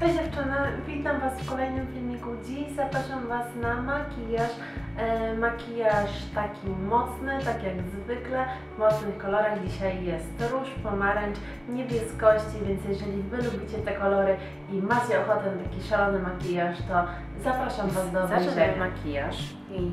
Cześć dziewczyny, witam Was w kolejnym filmiku. Dziś zapraszam Was na makijaż. E, makijaż taki mocny, tak jak zwykle, w mocnych kolorach. Dzisiaj jest róż, pomarańcz, niebieskości, więc jeżeli Wy lubicie te kolory i macie ochotę na taki szalony makijaż, to zapraszam Was do obejrzenia. makijaż i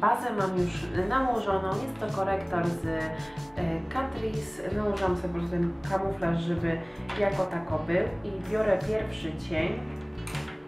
bazę mam już nałożoną. Jest to korektor z y, Catrice. Nałożyłam sobie po prostu ten kamuflaż, żeby jako tako był. I biorę pierwszy cień.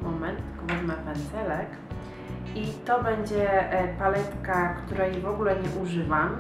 Moment, tylko wezmę pędzelek. I to będzie e, paletka, której w ogóle nie używam.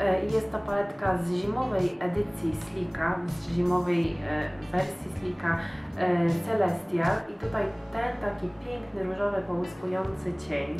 E, Jest to paletka z zimowej edycji Slika, z zimowej e, wersji Slika e, Celestial. I tutaj ten taki piękny, różowy, połyskujący cień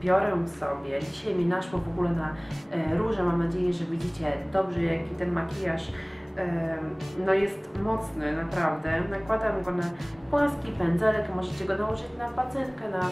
biorę sobie. Dzisiaj mi naszło w ogóle na e, róże. Mam nadzieję, że widzicie dobrze, jaki ten makijaż e, no jest mocny, naprawdę. Nakładam go na płaski pędzelek, możecie go nałożyć na pacynkę, na,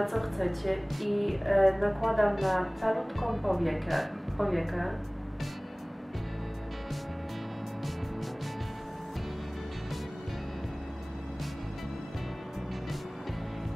na co chcecie i e, nakładam na calutką powiekę, powiekę.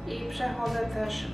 I przechodzę też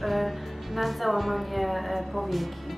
na załamanie e, powieki.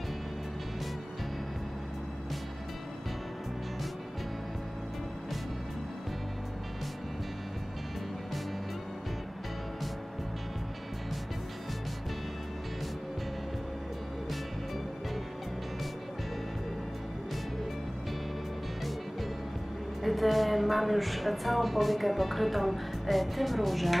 Gdy mam już całą powiekę pokrytą e, tym różem,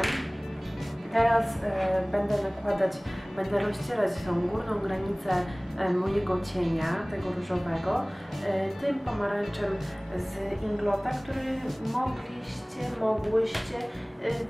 teraz e, będę nakładać, będę rozcierać tą górną granicę e, mojego cienia, tego różowego, e, tym pomarańczem z Inglota, który mogliście, mogłyście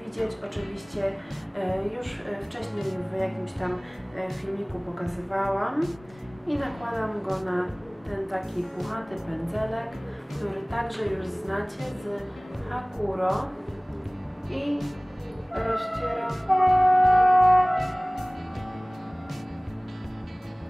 widzieć. Oczywiście już wcześniej w jakimś tam filmiku pokazywałam i nakładam go na ten taki puchaty pędzelek, który także już znacie z Hakuro i rozcieram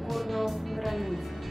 górną granicę.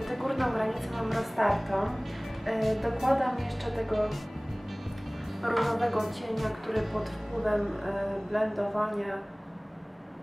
Gdy górną granicę mam roztartą, yy, dokładam jeszcze tego różowego cienia, który pod wpływem yy, blendowania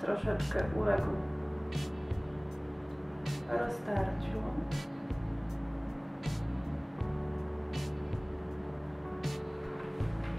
troszeczkę uległ roztarciu.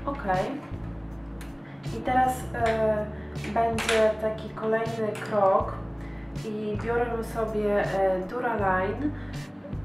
Ok. I teraz e, będzie taki kolejny krok i biorę sobie e, Duraline.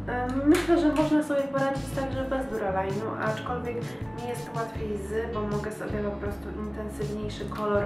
E, myślę, że można sobie poradzić także bez Duraline'u, aczkolwiek mi jest łatwiej z, bo mogę sobie po prostu intensywniejszy kolor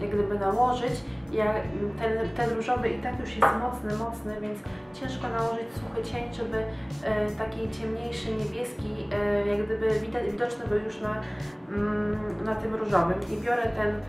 jak gdyby nałożyć. Ja, ten, ten różowy i tak już jest mocny, mocny, więc ciężko nałożyć suchy cień, żeby e, taki ciemniejszy niebieski, jak gdyby widoczny był już na, mm, na tym różowym. I biorę ten,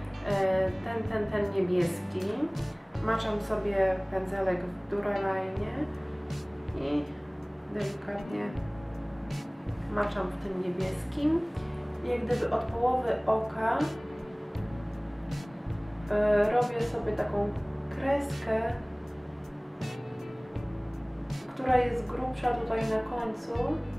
ten, ten, ten niebieski, maczam sobie pędzelek w Duraline i delikatnie maczam w tym niebieskim. Jak gdyby od połowy oka e, robię sobie taką kreskę, która jest grubsza tutaj na końcu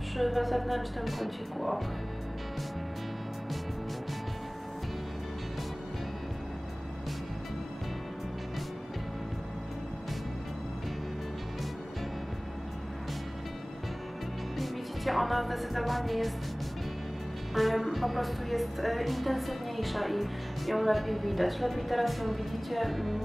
przy zewnętrznym kąciku oka. Ona zdecydowanie jest po prostu jest e, intensywniejsza i ją lepiej widać. Lepiej teraz ją widzicie mm,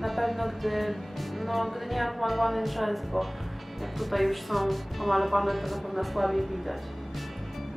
na pewno, gdy, no, gdy nie mam pomalowanych rzęs, bo jak tutaj już są pomalowane, to na pewno słabiej widać.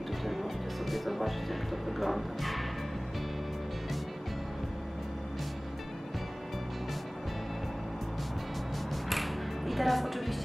I tutaj możecie sobie zobaczyć, jak to wygląda.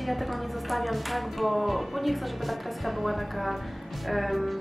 Oczywiście ja tego nie zostawiam tak, bo, bo nie chcę, żeby ta kreska była taka, em,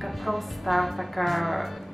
taka prosta, taka,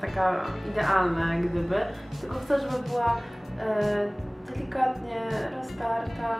taka idealna jak gdyby, tylko chcę, żeby była e, delikatnie roztarta,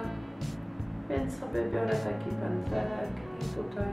więc sobie biorę taki pędzelek i tutaj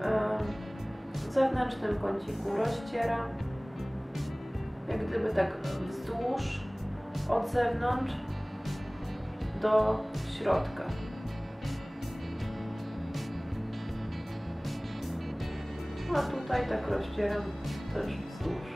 em, w zewnętrznym kąciku rozcieram, jak gdyby tak wzdłuż, od zewnątrz do środka. A tutaj tak rozcieram też wzdłuż.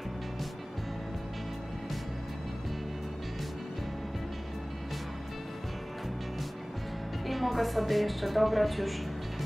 I mogę sobie jeszcze dobrać już,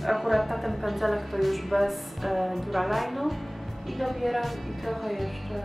akurat na ten pędzelek to już bez e, Duraline'u i dobieram i trochę jeszcze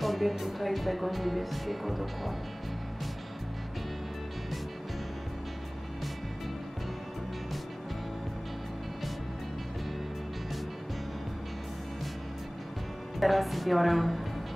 sobie tutaj tego niebieskiego dokładam. Teraz biorę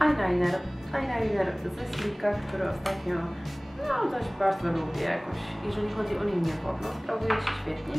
eyeliner. Eyeliner ze Slika, który ostatnio no dość bardzo lubię jakoś, jeżeli chodzi o linię wodną. Sprawuje się świetnie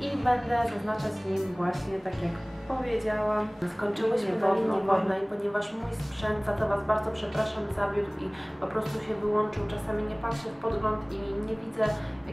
i będę zaznaczać nim właśnie tak jak powiedziałam. Skończyłyśmy na linii wodnej, ponieważ mój sprzęt, za to Was bardzo przepraszam, zawiódł i po prostu się wyłączył. Czasami nie patrzę w podgląd i nie widzę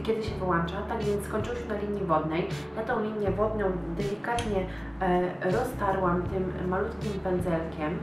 kiedy się wyłącza. Tak więc skończyłyśmy na linii wodnej. Na tą linię wodną delikatnie e, roztarłam tym malutkim pędzelkiem.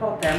Potem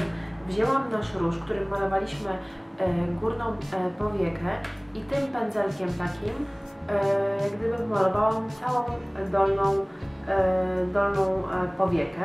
wzięłam nasz róż, którym malowaliśmy e, górną e, powiekę i tym pędzelkiem takim e, jak gdyby malowałam całą dolną, e, dolną e, powiekę.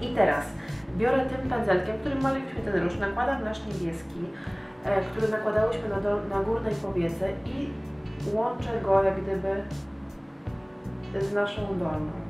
I teraz biorę tym pędzelkiem, którym malowaliśmy ten róż, nakładam nasz niebieski, e, który nakładałyśmy na, dol, na górnej powiece i łączę go jak gdyby z naszą dolną.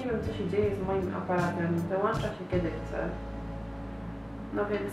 Nie wiem co się dzieje z moim aparatem, wyłącza się kiedy chce. No więc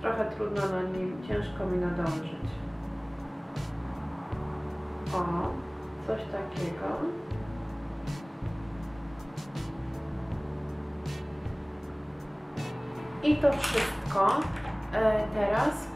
trochę trudno na nim, ciężko mi nadążyć. O, coś takiego. I to wszystko e, teraz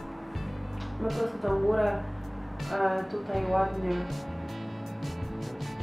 po prostu tą górę e, tutaj ładnie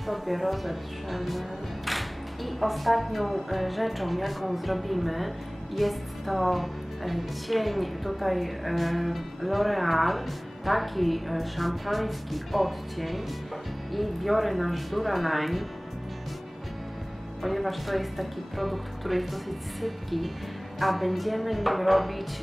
sobie rozetrzemy. I ostatnią e, rzeczą, jaką zrobimy, jest to e, cień tutaj e, L'Oreal, taki szampański odcień i biorę nasz Duraline, ponieważ to jest taki produkt, który jest dosyć sypki, a będziemy nim robić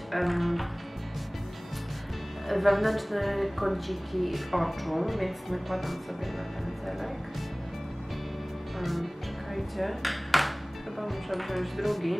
wewnętrzne kąciki oczu, więc nakładam sobie na pędzelek. Um, czekajcie, chyba muszę wziąć drugi.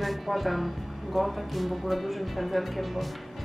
Nakładam go takim w ogóle dużym pędzelkiem, bo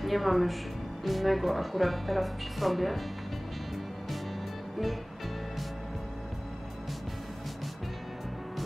nie mam już innego akurat teraz przy sobie. I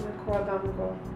nakładam go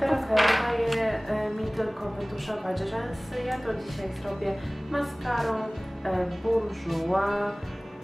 Teraz zostaje e, mi tylko wytuszować rzęsy. Ja to dzisiaj zrobię maskarą e, Bourjois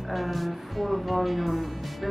e, Full Volume,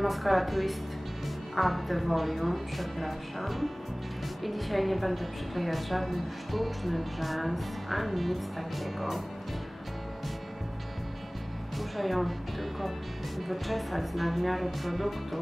Mascara Twist Up the Volume, przepraszam. I dzisiaj nie będę przyklejać żadnych sztucznych rzęs, ani nic takiego. Muszę ją tylko wyczesać na miarę produktu.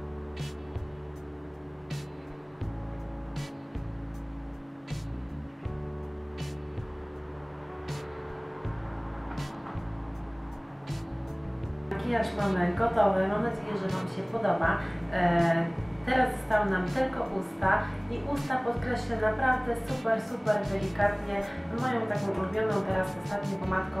Makijaż mamy gotowy. Mam nadzieję, że Wam się podoba. E, Teraz zostały nam tylko usta i usta podkreślę naprawdę super, super delikatnie moją taką ulubioną teraz ostatnią pomadką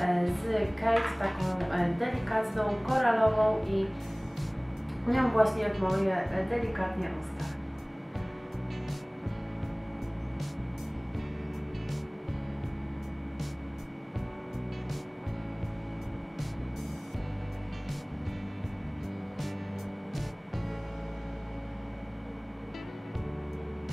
e, z Kate, taką e, delikatną, koralową i nią właśnie odmaluję e, delikatnie usta.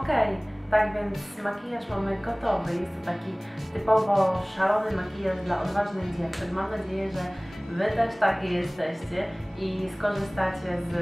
Okej, tak więc makijaż mamy gotowy. Jest to taki typowo szalony makijaż dla odważnych dziewczyn. Mam nadzieję, że Wy też takie jesteście i skorzystacie z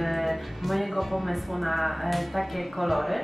mojego pomysłu na e, takie kolory.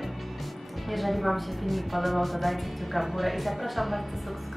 Jeżeli Wam się filmik podobał, to dajcie kciuka w górę i zapraszam Was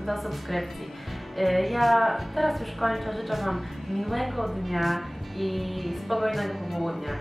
do subskrypcji. E, Ja teraz już kończę. Życzę Wam miłego dnia i spokojnego popołudnia.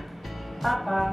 Pa, pa!